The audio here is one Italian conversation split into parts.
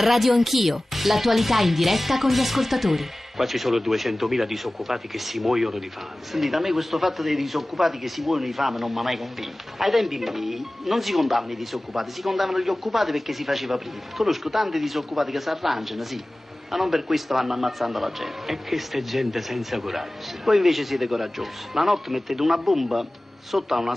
Radio Anch'io, l'attualità in diretta con gli ascoltatori. Qua ci sono 200.000 disoccupati che si muoiono di fame. Sentite, a me questo fatto dei disoccupati che si muoiono di fame non mi ha mai convinto. Ai tempi miei non si contavano i disoccupati, si contavano gli occupati perché si faceva prima. Conosco tanti disoccupati che si arrangiano, sì, ma non per questo vanno ammazzando la gente. E che sta gente senza coraggio. Voi invece siete coraggiosi. La notte mettete una bomba sotto a una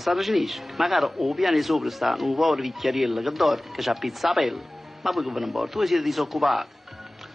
saracinesca. Magari o piano sopra sta un povero vecchiariello che dorme, che ha pizza a pelle. Ma voi ve ne importa? Voi siete disoccupati.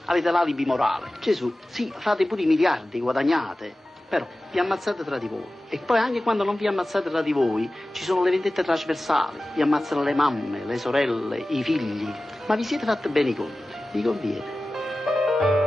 Avete l'alibi morale. Gesù, sì, fate pure i miliardi, guadagnate. Però vi ammazzate tra di voi. E poi anche quando non vi ammazzate tra di voi, ci sono le vendette trasversali. Vi ammazzano le mamme, le sorelle, i figli. Ma vi siete fatti bene i conti. Vi conviene.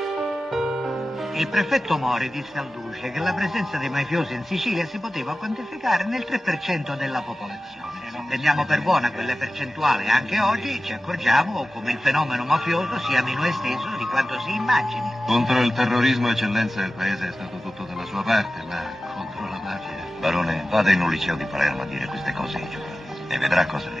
Il prefetto Mori disse al duce che la presenza dei mafiosi in Sicilia si poteva quantificare nel 3% della popolazione. Se non prendiamo per buona quelle percentuali anche oggi, ci accorgiamo come il fenomeno mafioso sia meno esteso di quanto si immagini. Contro il terrorismo, eccellenza, il paese è stato tutto dalla sua parte, ma contro la mafia... Barone, vada in un liceo di Palermo a dire queste cose ai giovani e vedrà cosa le rispondono.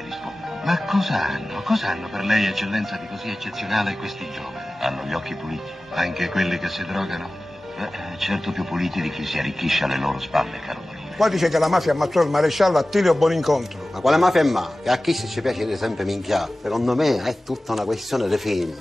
Ma cosa hanno? Cosa hanno per lei, eccellenza, di così eccezionale questi giovani? Hanno gli occhi puliti. Anche quelli che si drogano? Eh, certo più puliti di chi si arricchisce alle loro spalle, caro Barone. Qua dice che la mafia ammazzò il maresciallo Attilio Buonincontro. Ma quale mafia è mafia? A chi si ci piace di sempre minchiare? Secondo me è tutta una questione di film.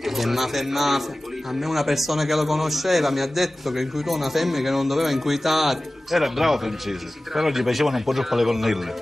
Che mafia è mafia. A me una persona che lo conosceva mi ha detto che inquietò una femmina che non doveva inquietare. Era bravo francese, però gli piacevano un po' troppo le colonnelle.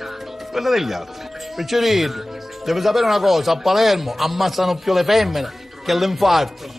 Quelle degli altri. Piccerino, devi sapere una cosa, a Palermo ammazzano più le femmine che l'infarto.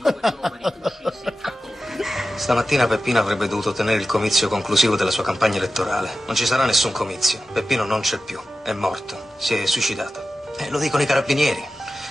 Stamattina Peppino avrebbe dovuto tenere il comizio conclusivo della sua campagna elettorale. Non ci sarà nessun comizio. Peppino non c'è più. È morto. Si è suicidato. Eh, lo dicono i carabinieri.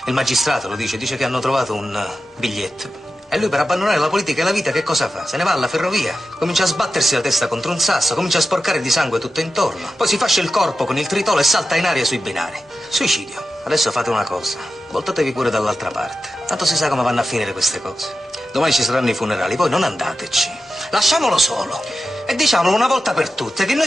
Il magistrato lo dice. Dice che hanno trovato un uh, biglietto. E lui per abbandonare la politica e la vita che cosa fa? Se ne va alla ferrovia, comincia a sbattersi la testa contro un sasso, comincia a sporcare di sangue tutto intorno, poi si fascia il corpo con il tritolo e salta in aria sui binari. Suicidio. Adesso fate una cosa, voltatevi pure dall'altra parte. Tanto si sa come vanno a finire queste cose. Domani ci saranno i funerali, voi non andateci. Lasciamolo solo. E diciamolo una volta per tutte che noi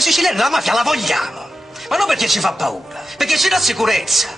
siciliani la mafia la vogliamo. Ma non perché ci fa paura, perché ci dà sicurezza,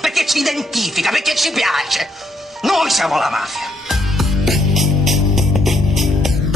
perché ci identifica, perché ci piace. Noi siamo la mafia.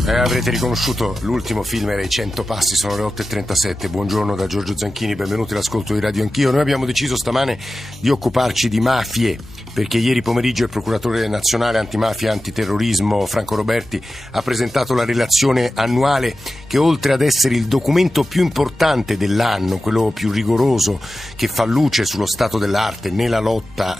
Eh, avrete riconosciuto l'ultimo film era i 100 passi, sono le 8.37. Buongiorno da Giorgio Zanchini, benvenuti all'ascolto di Radio Anch'io. Noi abbiamo deciso stamane di occuparci di mafie perché ieri pomeriggio il procuratore nazionale antimafia e antiterrorismo Franco Roberti ha presentato la relazione annuale che oltre ad essere il documento più importante dell'anno, quello più rigoroso che fa luce sullo stato dell'arte nella lotta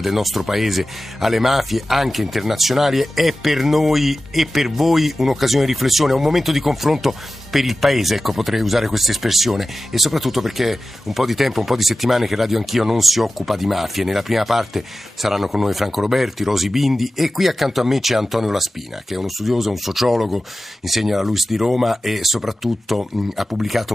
del nostro paese alle mafie anche internazionali, è per noi e per voi un'occasione di riflessione, un momento di confronto per il paese, ecco potrei usare questa espressione, e soprattutto perché un po' di tempo, un po' di settimane che Radio Anch'io non si occupa di mafie. Nella prima parte saranno con noi Franco Roberti, Rosi Bindi e qui accanto a me c'è Antonio Laspina, che è uno studioso, un sociologo, insegna alla LUIS di Roma e soprattutto mh, ha pubblicato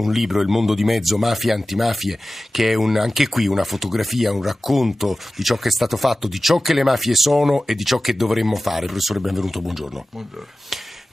un libro, Il mondo di mezzo, Mafie e Antimafie, che è un, anche qui una fotografia, un racconto di ciò che è stato fatto, di ciò che le mafie sono e di ciò che dovremmo fare. Professore, benvenuto, buongiorno. Buongiorno.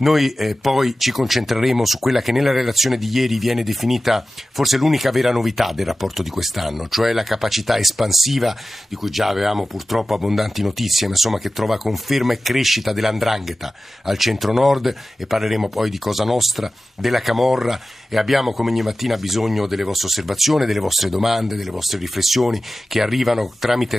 Noi eh, poi ci concentreremo su quella che nella relazione di ieri viene definita forse l'unica vera novità del rapporto di quest'anno, cioè la capacità espansiva di cui già avevamo purtroppo abbondanti notizie, ma insomma che trova conferma e crescita dell'andrangheta al centro-nord e parleremo poi di Cosa Nostra, della Camorra e abbiamo come ogni mattina bisogno delle vostre osservazioni, delle vostre domande, delle vostre riflessioni che arrivano tramite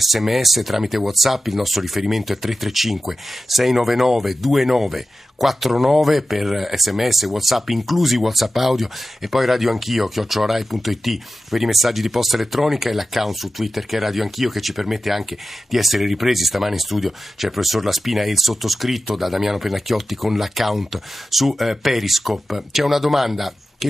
sms, tramite whatsapp, il nostro riferimento è 335 699 29 49 per sms, whatsapp, inclusi whatsapp audio e poi radio anch'io, chiocciorai.it per i messaggi di posta elettronica e l'account su Twitter che è radio anch'io che ci permette anche di essere ripresi. Stamane in studio c'è il professor Laspina e il sottoscritto da Damiano Pennacchiotti con l'account su eh, Periscope. C'è una domanda che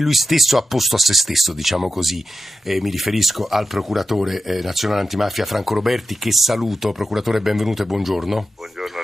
lui stesso ha posto a se stesso, diciamo così. Eh, mi riferisco al procuratore eh, nazionale antimafia Franco Roberti, che saluto. Procuratore, benvenuto e buongiorno. Buongiorno.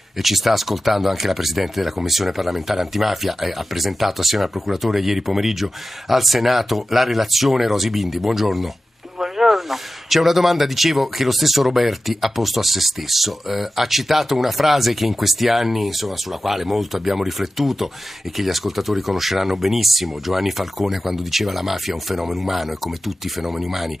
E ci sta ascoltando anche la Presidente della Commissione parlamentare antimafia, eh, ha presentato assieme al procuratore ieri pomeriggio al Senato la relazione Rosi Bindi. Buongiorno. Buongiorno. C'è una domanda, dicevo, che lo stesso Roberti ha posto a se stesso. Eh, ha citato una frase che in questi anni, insomma, sulla quale molto abbiamo riflettuto e che gli ascoltatori conosceranno benissimo. Giovanni Falcone quando diceva la mafia è un fenomeno umano e come tutti i fenomeni umani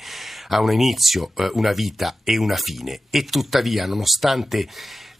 ha un inizio, eh, una vita e una fine. E tuttavia, nonostante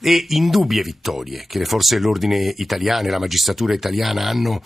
le indubbie vittorie che le forze dell'ordine italiane e la magistratura italiana hanno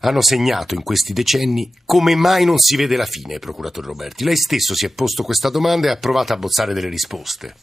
hanno segnato in questi decenni come mai non si vede la fine, procuratore Roberti. Lei stesso si è posto questa domanda e ha provato a bozzare delle risposte.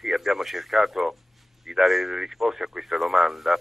Sì, abbiamo cercato di dare delle risposte a questa domanda,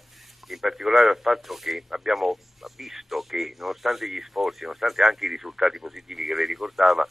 in particolare al fatto che abbiamo visto che nonostante gli sforzi, nonostante anche i risultati positivi che lei ricordava,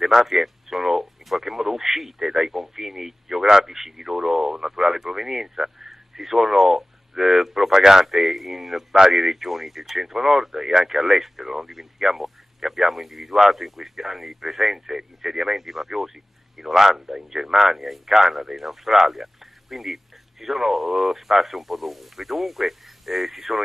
le mafie sono in qualche modo uscite dai confini geografici di loro naturale provenienza, si sono eh, propagate in varie regioni del centro-nord e anche all'estero. Non dimentichiamo che abbiamo individuato in questi anni presenze, insediamenti mafiosi in Olanda, in Germania, in Canada, in Australia. Quindi si sono uh, sparse un po' dovunque. Dovunque eh, si sono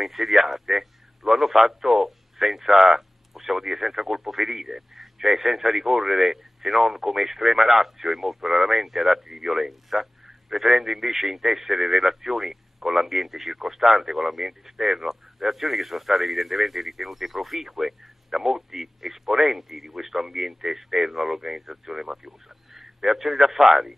insediate, lo hanno fatto senza, possiamo dire, senza colpo ferire, cioè senza ricorrere se non come estrema razio e molto raramente ad atti di violenza, preferendo invece intessere relazioni con l'ambiente circostante, con l'ambiente esterno, relazioni che sono state evidentemente ritenute proficue da molti esponenti di questo ambiente esterno all'organizzazione mafiosa. Relazioni d'affari,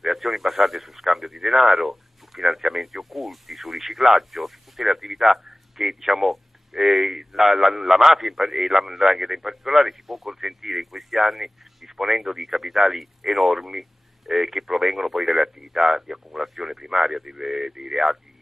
relazioni basate su scambio di denaro, su finanziamenti occulti, su riciclaggio, su tutte le attività che diciamo, eh, la, la, la, mafia e la Ndrangheta in particolare si può consentire in questi anni disponendo di capitali enormi eh, che provengono poi dalle attività di accumulazione primaria dei, dei reati.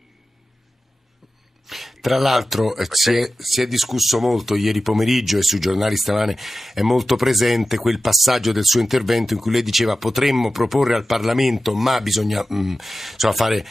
Tra l'altro eh, si, è, si, è, discusso molto ieri pomeriggio e sui giornali stamane è molto presente quel passaggio del suo intervento in cui lei diceva potremmo proporre al Parlamento ma bisogna mh, mm, insomma, fare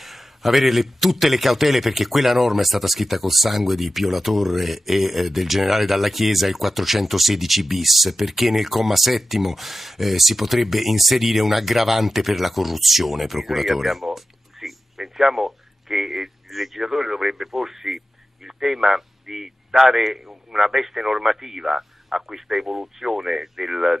avere le, tutte le cautele perché quella norma è stata scritta col sangue di Pio La Torre e eh, del generale Dalla Chiesa, il 416 bis, perché nel comma settimo eh, si potrebbe inserire un aggravante per la corruzione, procuratore. Abbiamo, sì, pensiamo che eh, il legislatore dovrebbe porsi il tema di dare una veste normativa a questa evoluzione del,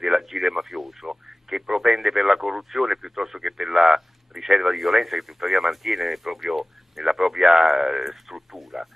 dell'agire mafioso che propende per la corruzione piuttosto che per la riserva di violenza che tuttavia mantiene nel proprio, nella propria eh, struttura.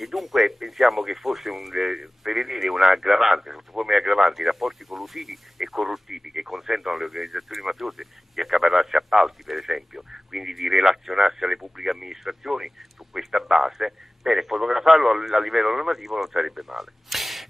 E dunque pensiamo che fosse un, eh, prevedere un'aggravante, sotto forme aggravanti, rapporti collusivi e corruttivi che consentono alle organizzazioni mafiose di accaparrarsi appalti, per esempio, quindi di relazionarsi alle pubbliche amministrazioni su questa base, bene, fotografarlo a livello normativo non sarebbe male.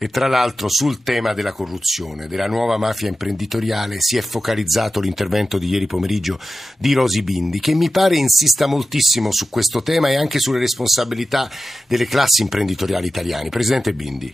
E tra l'altro sul tema della corruzione, della nuova mafia imprenditoriale, si è focalizzato l'intervento di ieri pomeriggio di Rosi Bindi, che mi pare insista moltissimo su questo tema e anche sulle responsabilità delle classi imprenditoriali italiane. Presidente Bindi.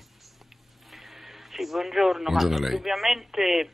Sì, buongiorno. buongiorno Ma, ovviamente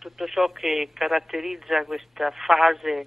tutto ciò che caratterizza questa fase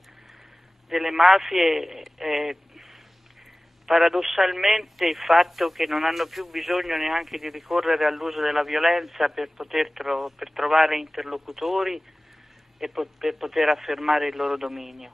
delle mafie è paradossalmente il fatto che non hanno più bisogno neanche di ricorrere all'uso della violenza per, poter tro- per trovare interlocutori e po- per poter affermare il loro dominio.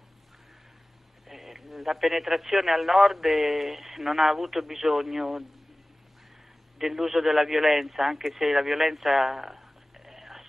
Eh, la penetrazione al nord eh, non ha avuto bisogno dell'uso della violenza, anche se la violenza ha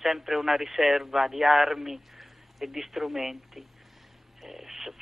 sempre una riserva di armi e di strumenti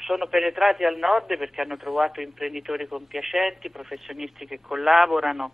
sono penetrati al nord perché hanno trovato imprenditori compiacenti, professionisti che collaborano,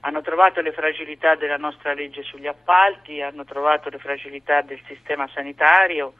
hanno trovato le fragilità della nostra legge sugli appalti, hanno trovato le fragilità del sistema sanitario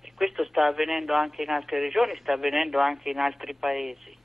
e questo sta avvenendo anche in altre regioni, sta avvenendo anche in altri paesi.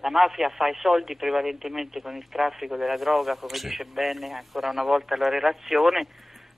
La mafia fa i soldi prevalentemente con il traffico della droga, come sì. dice bene ancora una volta la relazione,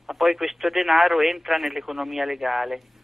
ma poi questo denaro entra nell'economia legale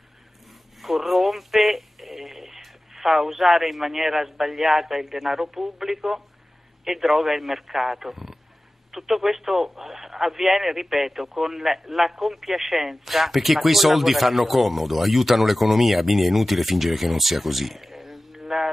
corrompe, eh, fa usare in maniera sbagliata il denaro pubblico e droga il mercato. Tutto questo eh, avviene, ripeto, con la, la compiacenza. Perché quei soldi fanno comodo, aiutano l'economia, quindi è inutile fingere che non sia così. Eh, la,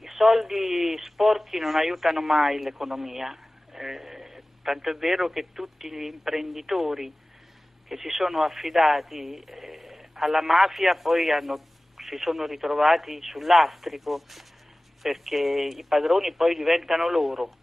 I soldi sporchi non aiutano mai l'economia, eh, tanto è vero che tutti gli imprenditori che si sono affidati eh, alla mafia poi hanno, si sono ritrovati sull'astrico perché i padroni poi diventano loro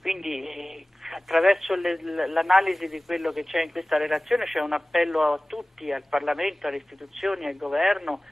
Quindi eh, attraverso le, l'analisi di quello che c'è in questa relazione c'è un appello a tutti, al Parlamento, alle istituzioni, al governo,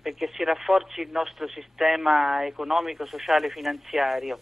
perché si rafforzi il nostro sistema economico, sociale, finanziario.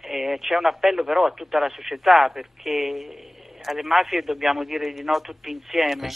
Eh, c'è un appello però a tutta la società perché alle mafie dobbiamo dire di no tutti insieme.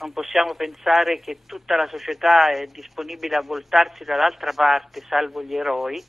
Non possiamo pensare che tutta la società è disponibile a voltarsi dall'altra parte, salvo gli eroi,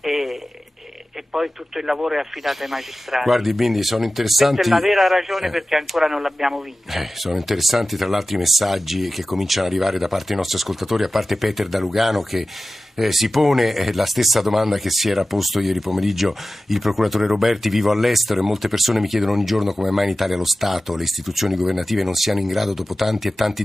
e, e poi tutto il lavoro è affidato ai magistrati. Guardi, Bindi, sono interessanti. Questa è la vera ragione eh. perché ancora non l'abbiamo vinta. Eh, sono interessanti tra l'altro i messaggi che cominciano ad arrivare da parte dei nostri ascoltatori, a parte Peter da Lugano che eh, si pone eh, la stessa domanda che si era posto ieri pomeriggio il procuratore Roberti, vivo all'estero e molte persone mi chiedono ogni giorno come mai in Italia lo Stato, le istituzioni governative non siano in grado dopo tanti e tanti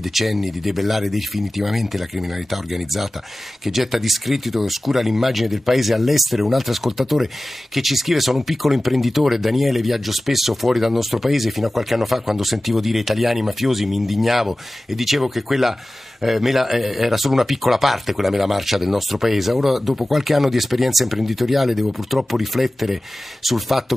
decenni di debellare definitivamente la criminalità organizzata che getta discredito e oscura l'immagine del paese all'estero. Un altro ascoltatore che ci scrive sono un piccolo imprenditore, Daniele, viaggio spesso fuori dal nostro paese, fino a qualche anno fa quando sentivo dire italiani mafiosi mi indignavo e dicevo che quella eh, mela, eh, era solo una piccola parte, quella mela marcia del nostro paese. Ora, dopo qualche anno di esperienza imprenditoriale, devo purtroppo riflettere sul fatto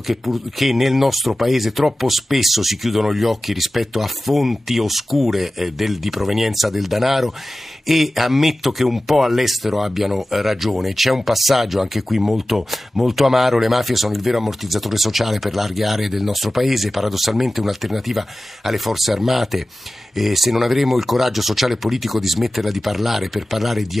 che, pur, che nel nostro paese troppo spesso si chiudono gli occhi rispetto a fonti oscure eh, del, di provenienza del denaro e ammetto che un po' all'estero abbiano eh, ragione. C'è un passaggio anche qui molto, molto amaro, le mafie sono il vero ammortizzatore sociale per larghe aree del nostro paese, paradossalmente un'alternativa alle forze armate. E se non avremo il coraggio sociale e politico di smetterla di parlare, per parlare, di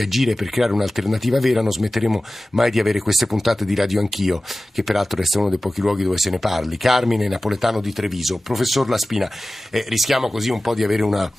agire, per creare un'alternativa vera, non smetteremo mai di avere queste puntate di Radio Anch'io, che peraltro resta uno dei pochi luoghi dove se ne parli. Carmine Napoletano di Treviso, professor Laspina, eh, rischiamo così un po' di avere una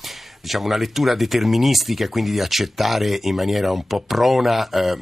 diciamo, una lettura deterministica e quindi di accettare in maniera un po' prona eh,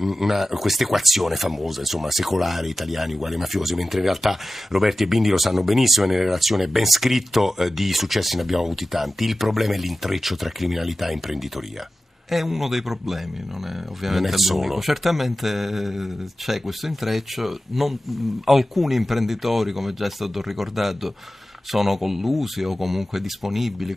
questa equazione famosa, insomma, secolare, italiani uguali mafiosi, mentre in realtà Roberti e Bindi lo sanno benissimo e nella relazione ben scritto eh, di successi ne abbiamo avuti tanti. Il problema è l'intreccio tra criminalità e imprenditoria. È uno dei problemi, non è ovviamente non è solo. Certamente eh, c'è questo intreccio, non, alcuni imprenditori, come già è stato ricordato, sono collusi o comunque disponibili,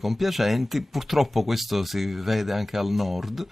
compiacenti. Purtroppo questo si vede anche al nord,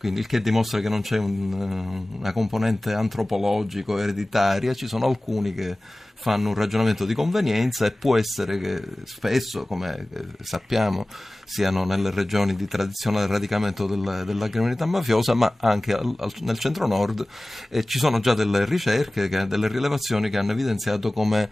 quindi il che dimostra che non c'è un, una componente antropologico ereditaria, ci sono alcuni che fanno un ragionamento di convenienza e può essere che spesso, come sappiamo, siano nelle regioni di tradizionale radicamento del, della criminalità mafiosa, ma anche al, al, nel centro-nord eh, ci sono già delle ricerche, che, delle rilevazioni che hanno evidenziato come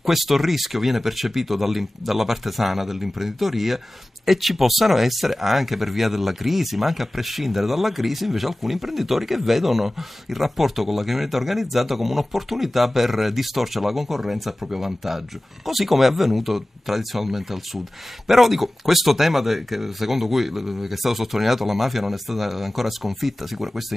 questo rischio viene percepito dalla parte sana dell'imprenditoria e ci possano essere anche per via della crisi, ma anche a prescindere dalla crisi, invece alcuni imprenditori che vedono il rapporto con la criminalità organizzata come un'opportunità per distorcere la concorrenza a proprio vantaggio, così come è avvenuto tradizionalmente al sud. Però dico, questo tema de, che, secondo cui che è stato sottolineato la mafia non è stata ancora sconfitta, sicuro questo è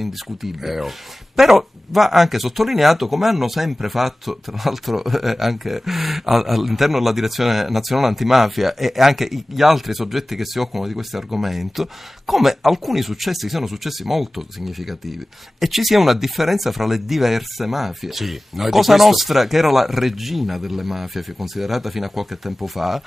indiscutibile. Eh, oh. Però va anche sottolineato come hanno sempre fatto, tra l'altro eh, anche all'interno della direzione nazionale antimafia e anche gli altri soggetti che si occupano di questo argomento, come alcuni successi siano successi molto significativi e ci sia una differenza fra le diverse mafie. Sì, Cosa questo... Nostra, che era la regina delle mafie, considerata fino a qualche tempo fa,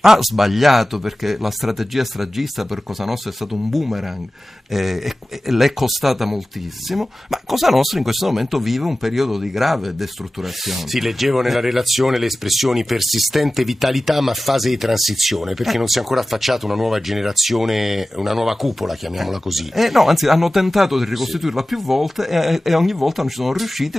ha sbagliato perché la strategia stragista per Cosa Nostra è stato un boomerang e, e, e le è costata moltissimo, ma Cosa Nostra in questo momento vive un periodo di grave destrutturazione. Si leggevo nella eh. relazione le espressioni persistente vitalità ma fase di transizione, perché eh. non si è ancora affacciata una nuova generazione, una nuova cupola, chiamiamola così. Eh, no, anzi, hanno tentato di ricostituirla sì. più volte e, e, ogni volta non ci sono riusciti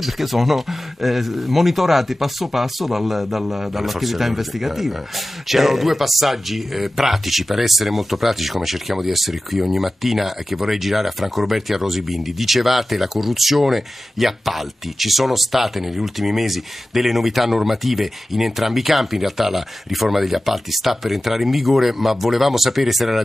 perché sono eh, monitorati passo passo dal, dal, dall'attività investigativa. Eh, eh. C'erano due passaggi pratici, per essere molto pratici, come cerchiamo di essere qui ogni mattina, che vorrei girare a Franco Roberti e a Rosi Bindi. Dicevate la corruzione, gli appalti. Ci sono state negli ultimi mesi delle novità normative in entrambi i campi. In realtà la riforma degli appalti sta per entrare in vigore, ma volevamo sapere se era la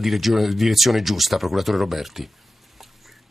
direzione giusta, procuratore Roberti.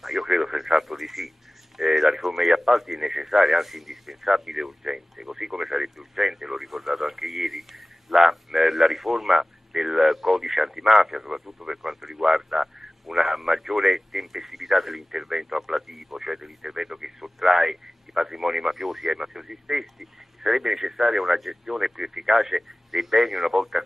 Ma io credo senz'altro di sì. Eh, la riforma degli appalti è necessaria, anzi indispensabile e urgente, così come sarebbe urgente, l'ho ricordato anche ieri, la, eh, la riforma del codice antimafia, soprattutto per quanto riguarda una maggiore tempestività dell'intervento ablativo, cioè dell'intervento che sottrae i patrimoni mafiosi ai mafiosi stessi, sarebbe necessaria una gestione più efficace dei beni una volta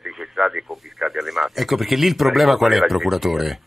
sequestrati e confiscati alle mafie. Ecco perché lì il problema qual è, procuratore?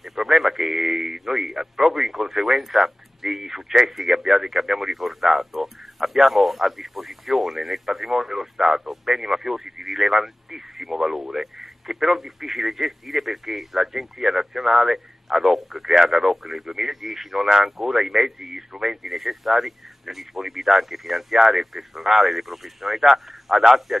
Il problema è che noi, proprio in conseguenza dei successi che, abbiate, che abbiamo riportato, abbiamo a disposizione nel patrimonio dello Stato beni mafiosi di rilevantissimo valore che però è difficile gestire perché l'Agenzia Nazionale ad hoc, creata ad hoc nel 2010, non ha ancora i mezzi, gli strumenti necessari, le disponibilità anche finanziarie, il personale, le professionalità adatte a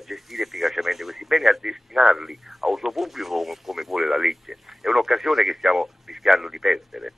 gestire efficacemente questi beni e a destinarli a uso pubblico come vuole la legge. È un'occasione che stiamo rischiando di perdere.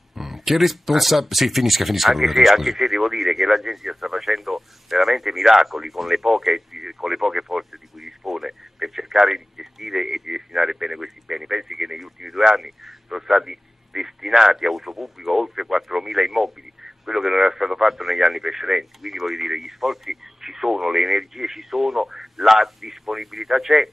Che responsa- sì, finisca, finisca. Anche se, anche se devo dire che l'agenzia sta facendo veramente miracoli con le, poche, con le poche forze di cui dispone per cercare di gestire e di destinare bene questi beni. Pensi che negli ultimi due anni sono stati destinati a uso pubblico oltre 4.000 immobili, quello che non era stato fatto negli anni precedenti. Quindi voglio dire, gli sforzi ci sono, le energie ci sono, la disponibilità c'è,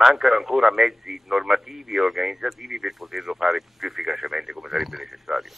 mancano ancora mezzi normativi e organizzativi per poterlo fare più efficacemente come sarebbe necessario.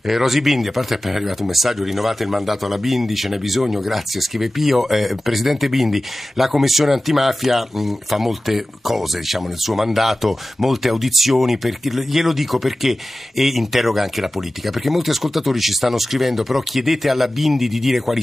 Eh, Rosi Bindi, a parte appena arrivato un messaggio, rinnovate il mandato alla Bindi, ce n'è bisogno, grazie, scrive Pio. Eh, Presidente Bindi, la Commissione antimafia mh, fa molte cose diciamo, nel suo mandato, molte audizioni, perché, glielo dico perché, e interroga anche la politica, perché molti ascoltatori ci stanno scrivendo, però chiedete alla Bindi di dire quali,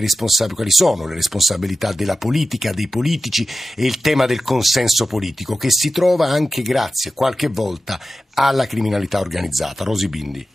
responsab- quali sono le responsabilità della politica, dei politici e il tema del consenso politico, che si trova anche grazie qualche volta alla criminalità organizzata. Rosi Bindi.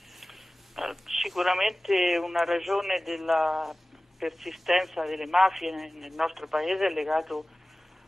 Sicuramente una ragione della persistenza delle mafie nel nostro paese è legato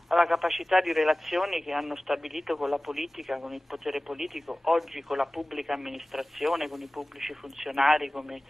alla capacità di relazioni che hanno stabilito con la politica, con il potere politico, oggi con la pubblica amministrazione, con i pubblici funzionari, come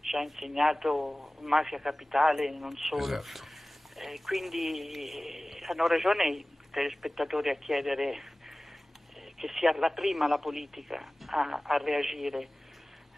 ci ha insegnato Mafia Capitale e non solo. Esatto. Eh, quindi eh, hanno ragione telespettatori a chiedere eh, che sia la prima la politica a, a reagire,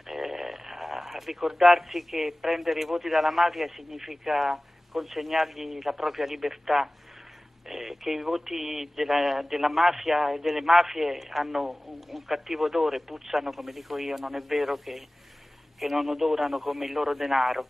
eh, a ricordarsi che prendere i voti dalla mafia significa consegnargli la propria libertà, eh, che i voti della, della, mafia e delle mafie hanno un, un, cattivo odore, puzzano come dico io, non è vero che, che non odorano come il loro denaro.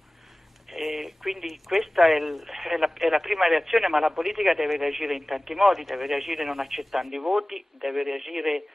Eh, quindi questa è, il, è, la, è, la, prima reazione, ma la politica deve reagire in tanti modi, deve reagire non accettando i voti, deve reagire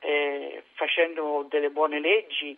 eh, facendo delle buone leggi,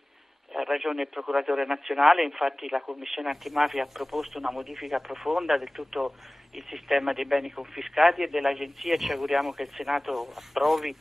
ha ragione il procuratore nazionale, infatti la Commissione antimafia ha proposto una modifica profonda del tutto il sistema dei beni confiscati e dell'agenzia ci auguriamo che il Senato approvi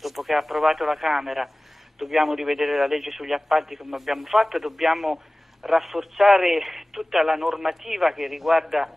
dopo che ha approvato la Camera. Dobbiamo rivedere la legge sugli appalti come abbiamo fatto, dobbiamo rafforzare tutta la normativa che riguarda,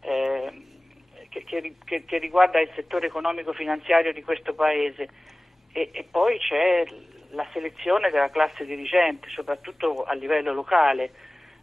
eh, che, che, che riguarda il settore economico-finanziario di questo Paese e, e poi c'è la selezione della classe dirigente, soprattutto a livello locale.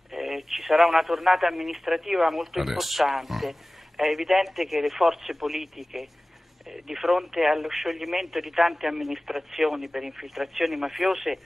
Eh, ci sarà una tornata amministrativa molto Adesso. importante. È evidente che le forze politiche, eh, di fronte allo scioglimento di tante amministrazioni per infiltrazioni mafiose,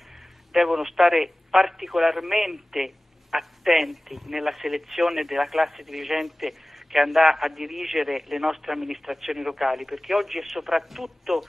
devono stare particolarmente attenti nella selezione della classe dirigente che andrà a dirigere le nostre amministrazioni locali, perché oggi è soprattutto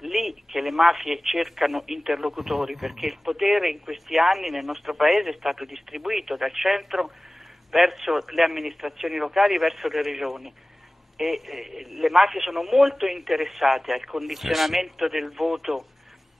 lì che le mafie cercano interlocutori, perché il potere in questi anni nel nostro paese è stato distribuito dal centro verso le amministrazioni locali, verso le regioni. E, eh, le mafie sono molto interessate al condizionamento del voto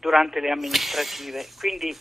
durante le amministrative, quindi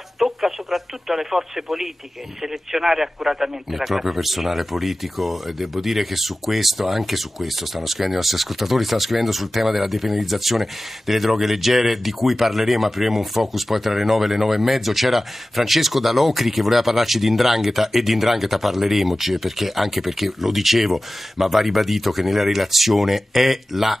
tocca soprattutto alle forze politiche selezionare accuratamente il proprio personale politico. Eh, Devo dire che su questo, anche su questo, stanno scrivendo i nostri ascoltatori, stanno scrivendo sul tema della depenalizzazione delle droghe leggere, di cui parleremo, apriremo un focus poi tra le nove e le nove e mezzo. C'era Francesco Dalocri che voleva parlarci di Indrangheta e di Indrangheta parleremo, cioè, perché, anche perché lo dicevo, ma va ribadito che nella relazione è la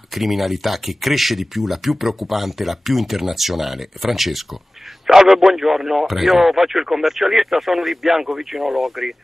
criminalità che cresce di più, la più preoccupante, la più internazionale. Francesco. Salve, buongiorno. Prego. Io faccio il commercialista, sono di Bianco vicino Locri.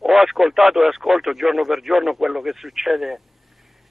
Ho ascoltato e ascolto giorno per giorno quello che succede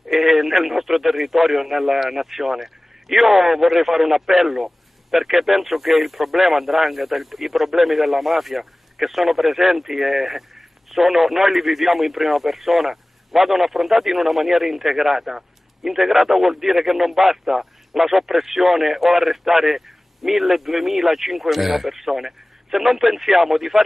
eh, nel nostro territorio e nella nazione. Io vorrei fare un appello perché penso che il problema Andrangheta, i problemi della mafia che sono presenti e sono, noi li viviamo in prima persona, vadano affrontati in una maniera integrata. Integrata vuol dire che non basta la soppressione o arrestare 1000, 2000, 5000 Eh. persone. Se non pensiamo di far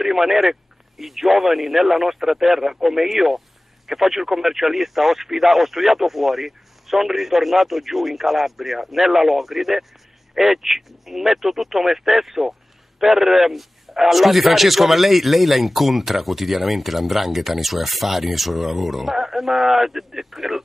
rimanere i giovani nella nostra terra, come io che faccio il commercialista, ho, sfida- ho studiato fuori, sono ritornato giù in Calabria, nella Locride, e ci- metto tutto me stesso per... ehm, Scusi Francesco, ma lei, lei la incontra quotidianamente l'andrangheta nei suoi affari, nel suo lavoro? Ma, ma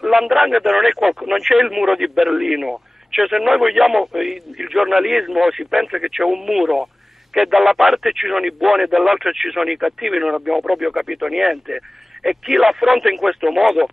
l'andrangheta non è qualcosa, non c'è il muro di Berlino. Cioè se noi vogliamo eh, il, giornalismo si pensa che c'è un muro che dalla parte ci sono i buoni e dall'altra ci sono i cattivi, non abbiamo proprio capito niente. E chi l'affronta in questo modo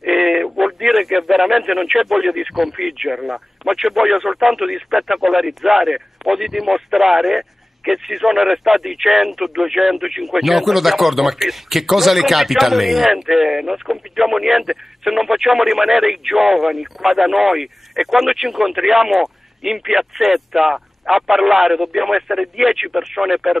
eh, vuol dire che veramente non c'è voglia di sconfiggerla, ma c'è voglia soltanto di spettacolarizzare o di dimostrare che si sono arrestati 100, 200, 500. No, quello d'accordo, ma che cosa Non le capita a lei? Niente, non sconfiggiamo niente se non facciamo rimanere i giovani qua da noi e quando ci incontriamo in piazzetta a parlare dobbiamo essere 10 persone per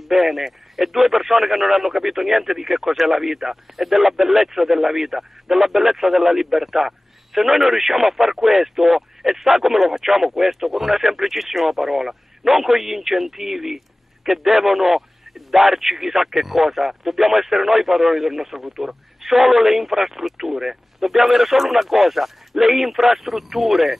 bene e due persone che non hanno capito niente di che cos'è la vita e della bellezza della vita, della bellezza della libertà. Se noi non riusciamo a far questo, e sa come lo facciamo questo? Con una semplicissima parola, non con gli incentivi che devono darci chissà che cosa, dobbiamo essere noi i padroni del nostro futuro, solo le infrastrutture, dobbiamo avere solo una cosa, le infrastrutture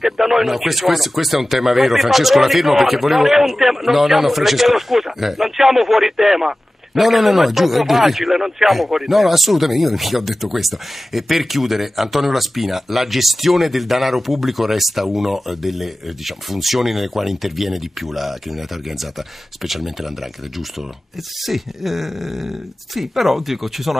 che da noi No, non ci questo, sono. questo- questo è un tema vero, Francesco, la fermo no, perché volevo... Non è un tema, non no, no, siamo, no, le Francesco... chiedo scusa, eh. non siamo fuori tema. No, no, no, no, è giù- eh, facile, non siamo fuori No, no, assolutamente, io mica ho detto questo. E per chiudere, Antonio Laspina, la gestione del denaro pubblico resta una delle eh, diciamo, funzioni nelle quali interviene di più la criminalità organizzata, specialmente l'andrangheta, giusto? Eh, Sì, eh, sì, però dico, ci sono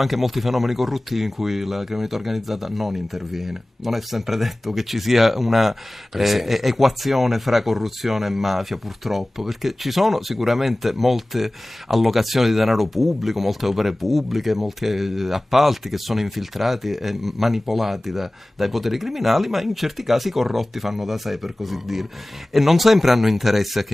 anche molti fenomeni corruttivi in cui la criminalità organizzata non interviene. Non è sempre detto che ci sia una eh, equazione fra corruzione e mafia, purtroppo, perché ci sono sicuramente molte allocazioni di denaro pubblico, molte opere pubbliche, molti eh, appalti che sono infiltrati e manipolati da- dai poteri criminali, ma in certi casi i corrotti fanno da sé, per così dire. E non sempre hanno interesse a che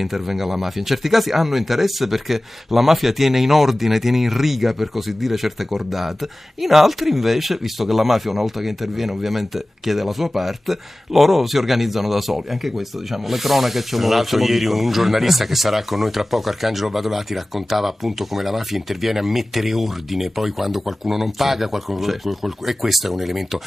intervenga la mafia, in certi casi hanno interesse perché la mafia tiene in ordine, tiene in riga, per così dire, certe cordate, in altri invece, visto che la mafia una volta che interviene ovviamente chiede la sua parte, loro si organizzano da soli. Anche questo, diciamo, le cronache ce Tra lo, ce l'altro ieri dicono. un giornalista che sarà con noi tra poco, Arcangelo Badolati, raccontava appunto come la mafia interviene a mettere ordine poi quando qualcuno non paga, qualcuno- certo. qual- qual- e questo è un elemento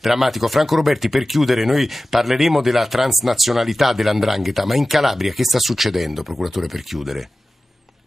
drammatico. Franco Roberti, per chiudere, noi parleremo della transnazionalità dell'andrangheta, ma in Calabria che sta succedendo, procuratore, per chiudere?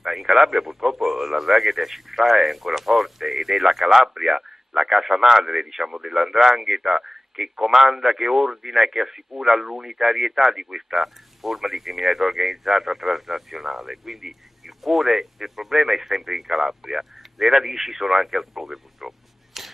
Ma in Calabria purtroppo l'andrangheta ci fa è ancora forte ed è la Calabria la casa madre diciamo, dell'andrangheta che comanda, che ordina e che assicura l'unitarietà di questa forma di criminalità organizzata transnazionale. Quindi il cuore del problema è sempre in Calabria, le radici sono anche altrove purtroppo.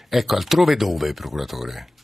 Ecco, altrove dove, procuratore?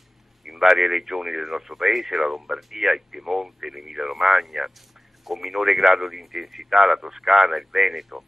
in varie regioni del nostro paese, la Lombardia, il Piemonte, l'Emilia Romagna, con minore grado di intensità la Toscana, il Veneto,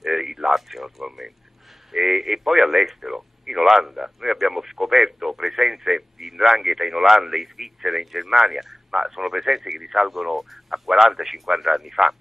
eh, il Lazio naturalmente, e, e poi all'estero, in Olanda. Noi abbiamo scoperto presenze di indrangheta in Olanda, in Svizzera, in Germania, ma sono presenze che risalgono a 40-50 anni fa.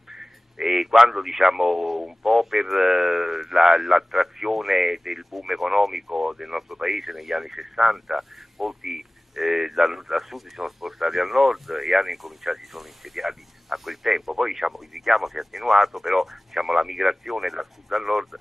E quando diciamo un po' per eh, la- l'attrazione del boom economico del nostro paese negli anni 60, molti eh, dal, dal sud si sono spostati al nord e hanno incominciato, si sono insediati a quel tempo. Poi diciamo, il richiamo si è attenuato, però diciamo, la migrazione dal sud al nord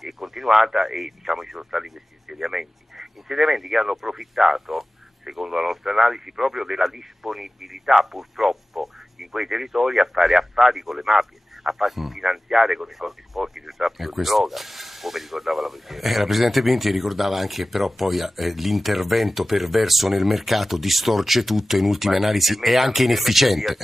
è continuata e diciamo, ci sono stati questi insediamenti. Insediamenti che hanno approfittato, secondo la nostra analisi, proprio della disponibilità purtroppo in quei territori a fare affari con le mafie, a farsi finanziare con i soldi sporchi del traffico di questo- droga, come ricordava la Presidente. Eh, la Presidente Pinti ricordava anche però poi eh, l'intervento perverso nel mercato distorce tutto in ultima analisi è anche inefficiente.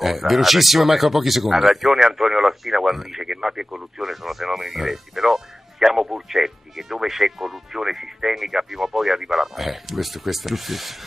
Eh, velocissimo, manca pochi Ha secondi. ragione Antonio Laspina quando dice che mafia e corruzione sono fenomeni diversi, però siamo pur certi che dove c'è corruzione sistemica prima o poi arriva la mafia. Eh, questo- questa,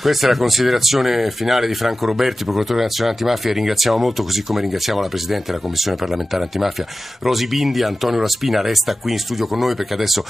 questa è la considerazione finale di Franco Roberti, procuratore nazionale antimafia. Ringraziamo molto, così come ringraziamo la Presidente della Commissione parlamentare antimafia, Rosi Bindi. Antonio Laspina resta qui in studio con noi perché adesso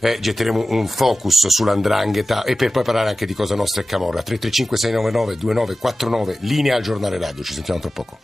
eh, getteremo un focus sull'andrangheta e per poi parlare anche di Cosa Nostra e Camorra. 335 699 2949, linea al giornale radio. Ci sentiamo tra poco.